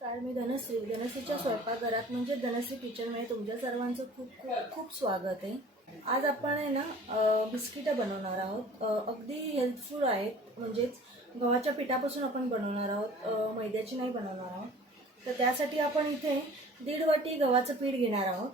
नमस्कार मी धनश्री. धनश्रीच्या स्वयंपाकघरात म्हणजे धनश्री किचनमध्ये तुमच्या सर्वांचं खूप खूप खूप स्वागत आहे. आज आपण आहे ना बिस्किटं बनवणार आहोत. अगदी हेल्थफुल आहेत. म्हणजेच गव्हाच्या पिठापासून आपण बनवणार आहोत. मैद्याची नाही बनवणार आहोत. तर त्यासाठी आपण इथे दीड वाटी गव्हाचं पीठ घेणार आहोत.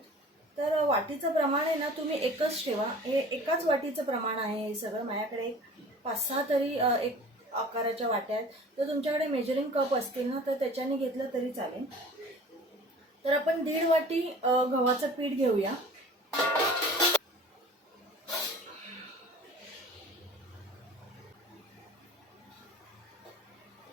तर वाटीचं प्रमाण आहे ना तुम्ही एकच ठेवा. हे एकाच वाटीचं प्रमाण आहे हे सगळं. माझ्याकडे एक पाच सहा तरी एक आकाराच्या वाट्या आहेत तर तुमच्याकडे मेजरिंग कप असतील ना तर त्याच्याने घेतलं तरी चालेल. तर आपण दीड वाटी गव्हाचं पीठ घेऊया.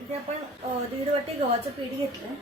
इथे आपण दीड वाटी गव्हाचं पीठ घेतलं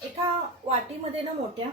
एका वाटीमध्ये ना मोठ्या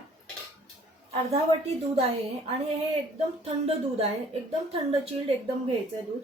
अर्धा वाटी दूध आहे आणि हे एकदम थंड दूध आहे. एकदम थंड चिल्ड एकदम घ्यायचं आहे दूध.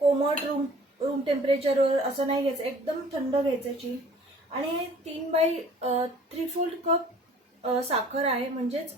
कोमट रूम रूम टेम्परेचरवर असं नाही घ्यायचं. एकदम थंड घ्यायचं चिल्ड. आणि तीन बाय थ्री फोल्ड कप साखर आहे. म्हणजेच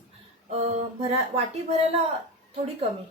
भरा वाटी भरायला थोडी कमी.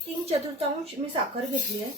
तीन चतुर्थांश मी साखर घेतली आहे.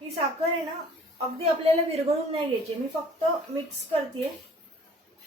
ही साखर आहे ना अगदी आपल्याला विरघळून नाही घ्यायची. मी फक्त मिक्स करते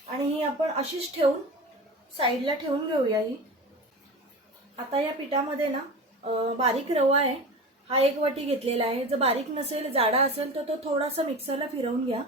आणि ही आपण अशीच ठेवून साईडला ठेवून घेऊया ही. आता या पिठामध्ये ना बारीक रवा आहे. हा एक वाटी घेतलेला आहे. जर बारीक नसेल जाडा असेल तर तो थोडासा मिक्सरला फिरवून घ्या.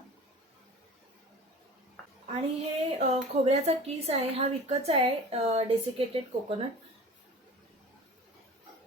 आणि हे खोबऱ्याचा किस आहे हा विकतचा आहे डेसिकेटेड कोकोनट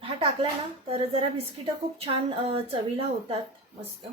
हा टाकला ना तर जरा बिस्किटं खूप छान चवीला होतात. मस्त.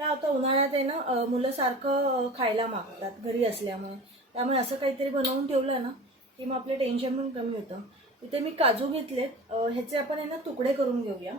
काय होतं उन्हाळ्यात आहे ना मुलं सारखं खायला मागतात घरी असल्यामुळे. त्यामुळे असं काहीतरी बनवून ठेवलं ना की मग आपलं टेन्शन पण कमी होतं. इथे मी काजू घेतलेत. ह्याचे आपण आहे ना तुकडे करून घेऊया.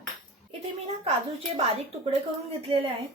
इथे मी ना काजूचे बारीक तुकडे करून घेतलेले आहेत.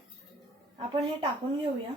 आपण हे टाकून घेऊया.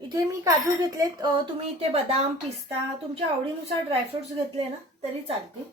इथे मी काजू घेतलेत. तुम्ही इथे बदाम पिस्ता तुमच्या आवडीनुसार ड्रायफ्रुट्स घेतले ना तरी चालते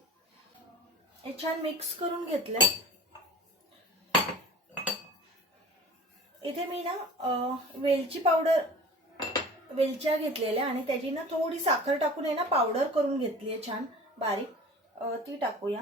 हे छान मिक्स करून घेतलंय. इथे मी ना वेलची पावडर वेलच्या घेतलेल्या आणि त्याची ना थोडी साखर टाकून आहे ना पावडर करून घेतली आहे छान बारीक. ती टाकूया.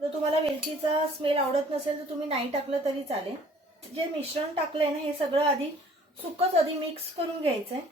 जर तुम्हाला वेलचीचा स्मेल आवडत नसेल तर तुम्ही नाही टाकलं तरी चालेल. जे मिश्रण टाकलंय ना हे सगळं आधी सुकच आधी मिक्स करून घ्यायचं आहे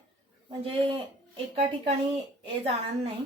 म्हणजे एका ठिकाणी हे जाणार नाही.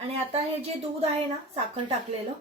आणि आता हे जे दूध आहे ना साखर टाकलेलं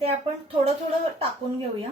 ते आपण थोडं थोडं टाकून घेऊया.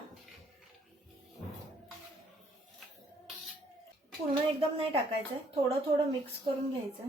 पूर्ण एकदम नाही टाकायचंय थोडं थोडं मिक्स करून घ्यायचंय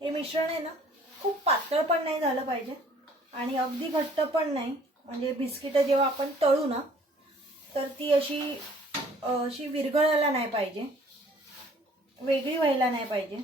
हे मिश्रण आहे ना खूप पातळ पण नाही झालं पाहिजे. आणि अगदी घट्ट पण नाही. म्हणजे बिस्किटं जेव्हा आपण तळू ना तर ती अशी अशी विरघळायला नाही पाहिजे. वेगळी व्हायला नाही पाहिजे.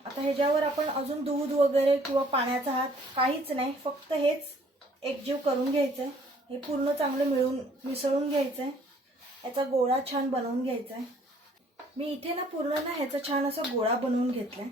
आता ह्याच्यावर आपण अजून दूध वगैरे किंवा पाण्याचा हात काहीच नाही फक्त हेच एकजीव करून घ्यायचं आहे हे पूर्ण चांगलं मिळून मिसळून घ्यायचं आहे याचा गोळा छान बनवून घ्यायचा आहे मी इथे ना पूर्ण ना ह्याचा छान असा गोळा बनवून घेतलाय.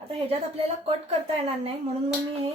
आता ह्याच्यात आपल्याला कट करता येणार नाही म्हणून मग मी हे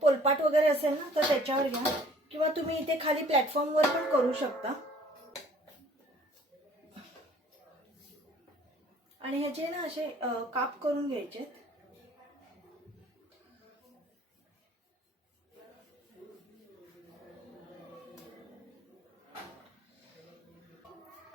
पोलपाट वगैरे असेल ना तर त्याच्यावर घ्या. किंवा तुम्ही इथे खाली प्लॅटफॉर्मवर पण करू शकता. आणि ह्याचे ना असे काप करून घ्यायचे.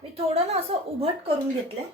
मी थोडं ना असं उभट करून घेतलंय.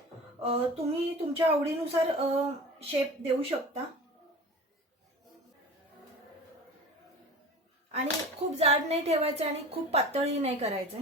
तुम्ही तुमच्या आवडीनुसार शेप देऊ शकता. आणि खूप जाड नाही ठेवायचं आणि खूप पातळही नाही करायचं.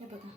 हे बघा.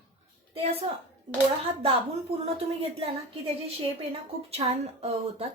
ते असं गोळा हात दाबून पूर्ण तुम्ही घेतला ना की त्याचे शेप आहे ना खूप छान होतात.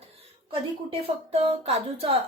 कधी कुठे फक्त काजूचा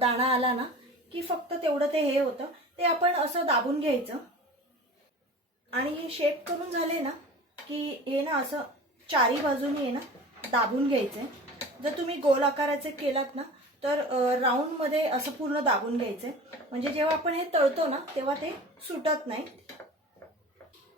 दाणा आला ना की फक्त तेवढं ते हे होतं. ते आपण असं दाबून घ्यायचं. आणि हे शेप करून झाले ना की हे ना असं चारी बाजूनी आहे ना दाबून घ्यायचंय. जर तुम्ही गोल आकाराचे केलात ना तर राऊंडमध्ये असं पूर्ण दाबून घ्यायचंय. म्हणजे जेव्हा आपण हे तळतो ना तेव्हा ते सुटत नाही.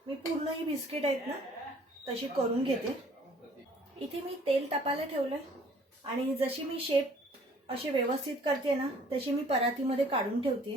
मी पूर्ण ही बिस्किट आहेत ना तशी करून घेते. इथे मी तेल तापायला ठेवलंय. आणि जशी मी शेप असे व्यवस्थित करते ना तशी मी परातीमध्ये काढून ठेवते.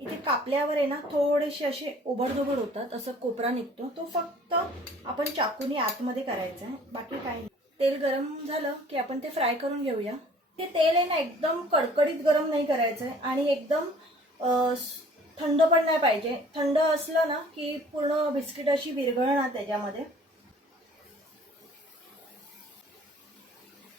इथे कापल्यावर आहे ना थोडेसे असे ओबडधोबड होतात असं कोपरा निघतो. तो फक्त आपण चाकूने आतमध्ये करायचा आहे. बाकी काही तेल गरम झालं की आपण ते फ्राय करून घेऊया. ते तेल आहे ना एकदम कडकडीत गरम नाही करायचं आहे आणि एकदम थंड पण नाही पाहिजे. थंड असलं ना की पूर्ण बिस्किट अशी विरघळणार त्याच्यामध्ये.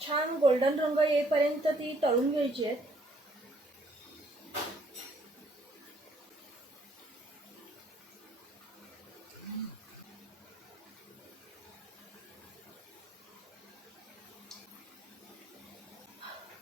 छान गोल्डन रंग येईपर्यंत ती तळून घ्यायची आहेत.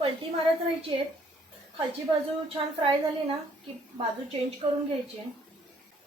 पलटी मारत राहायची आहे खालची बाजू छान फ्राय झाली ना की बाजू चेंज करून घ्यायची आहे.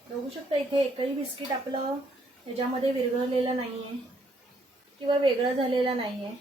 बघू शकता इथे एकही बिस्किट आपलं ह्याच्यामध्ये विरघळलेलं नाही आहे किंवा वेगळं झालेलं नाही आहे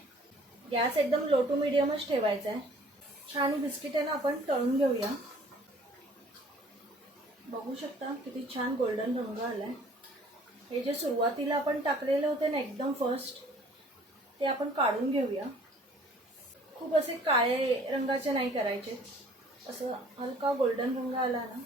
गॅस एकदम लो टू मिडियमच ठेवायचा आहे. छान बिस्किट आहे ना आपण तळून घेऊया. बघू शकता किती छान गोल्डन रंग आलाय. हे जे सुरुवातीला आपण टाकलेले होते ना एकदम फर्स्ट ते आपण काढून घेऊया. खूप असे काळे रंगाचे नाही करायचे. असं हलका गोल्डन रंग आला ना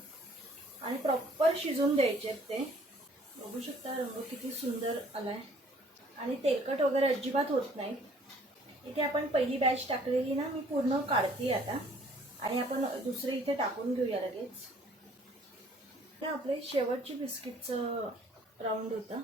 आणि प्रॉपर शिजून द्यायचे आहेत ते. बघू शकता रंग किती सुंदर आला आहे आणि तेलकट वगैरे अजिबात होत नाही. इथे आपण पहिली बॅच टाकलेली ना मी पूर्ण काढते आता. आणि आपण दुसरे इथे टाकून घेऊया लगेच. हे आपले शेवटची बिस्किटचं राऊंड होतं.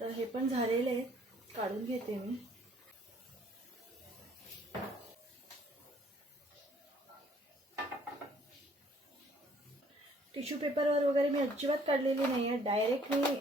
तर हे पण झालेले आहेत. काढून घेते मी. टिश्यू पेपरवर वगैरे मी अजिबात काढलेली नाही आहे डायरेक्ट मी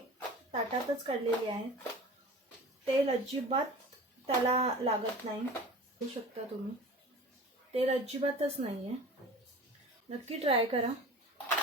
ताटातच काढलेली आहे. तेल अजिबात त्याला लागत नाही. होऊ शकता तुम्ही. तेल अजिबातच नाही आहे नक्की ट्राय करा.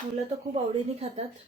मुलं तर खूप आवडीने खातात.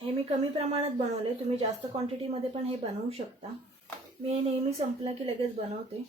हे मी कमी प्रमाणात बनवले तुम्ही जास्त क्वांटिटीमध्ये पण हे बनवू शकता. मी हे नेहमी संपलं की लगेच बनवते.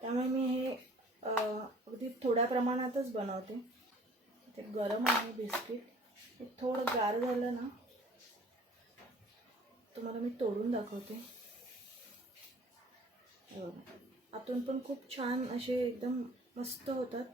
त्यामुळे मी हे अगदी थोड्या प्रमाणातच बनवते. ते गरम आहे बिस्किट. हे थोडं गार झालं ना तुम्हाला मी तोडून दाखवते. आतून पण खूप छान असे एकदम मस्त होतात.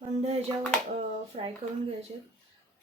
मंद ह्याच्यावर फ्राय करून घ्यायचे.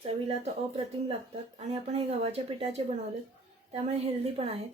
चवीला तर अप्रतिम लागतात. आणि आपण हे गव्हाच्या पिठाचे बनवलेत त्यामुळे हेल्दी पण आहेत.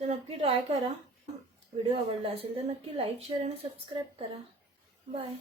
तर नक्की ट्राय करा. व्हिडिओ आवडला असेल तर नक्की लाईक शेअर आणि सबस्क्राईब करा. बाय